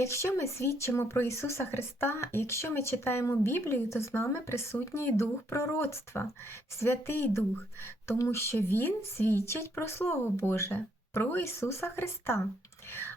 Якщо ми свідчимо про Ісуса Христа, якщо ми читаємо Біблію, то з нами присутній дух пророцтва, Святий Дух, тому що Він свідчить про Слово Боже, про Ісуса Христа.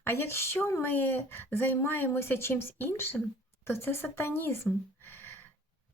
А якщо ми займаємося чимсь іншим, то це сатанізм.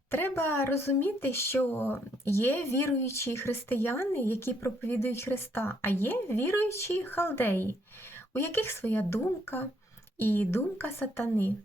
Треба розуміти, що є віруючі християни, які проповідують Христа, а є віруючі халдеї, у яких своя думка і думка сатани.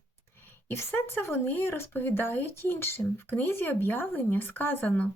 І все це вони розповідають іншим. В книзі об'явлення сказано: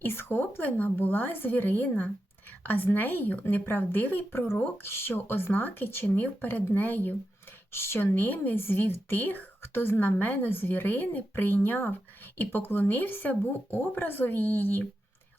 І схоплена була звірина, а з нею неправдивий пророк, що ознаки чинив перед нею, що ними звів тих, хто знамено звірини прийняв і поклонився був образові її.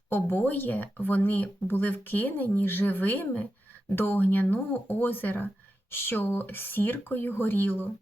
Обоє вони були вкинені живими до огняного озера, що сіркою горіло.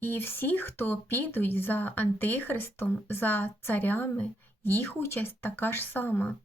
І всі, хто підуть за Антихристом, за царями, їх участь така ж сама.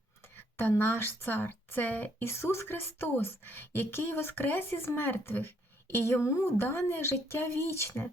Та наш цар це Ісус Христос, який воскрес із мертвих, і йому дане життя вічне.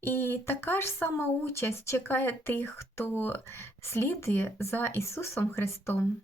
І така ж сама участь чекає тих, хто слідує за Ісусом Христом.